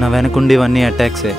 నా వెనకుండేవన్నీ అటాక్సే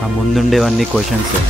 నా ముందుండేవన్నీ క్వశ్చన్సే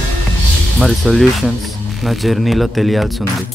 మరి సొల్యూషన్స్ నా జర్నీలో తెలియాల్సి ఉంది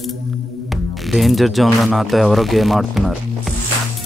డేంజర్ జోన్లో నాతో ఎవరో గేమ్ ఆడుతున్నారు.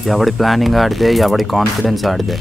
ఎవడి ప్లానింగ్ ఆడితే ఎవడి కాన్ఫిడెన్స్ ఆడితే.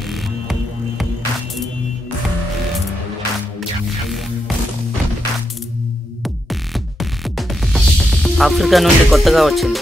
ఆఫ్రికా నుండి కొత్తగా వచ్చింది.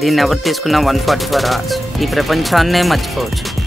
దీన్ని ఎవరు తీసుకున్న వన్ ఫార్టీ ఫోర్ అవర్స్ ఈ ప్రపంచాన్నే మర్చిపోవచ్చు.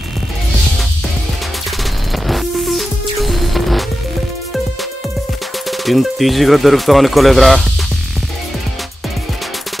ఇంత ఈజీగా దొరుకుతాం అనుకోలేదురా.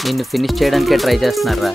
నిన్ను ఫినిష్ చేయడానికే ట్రై చేస్తున్నారా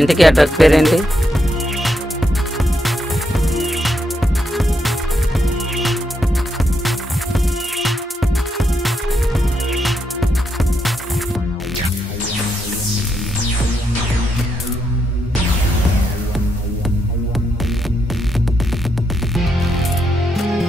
ఇంతకీ అడ్రస్ పేరేంటి?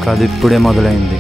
కథ ఇప్పుడే మొదలైంది.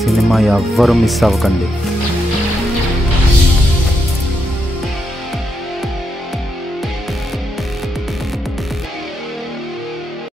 సినిమా ఎవ్వరూ మిస్ అవ్వకండి.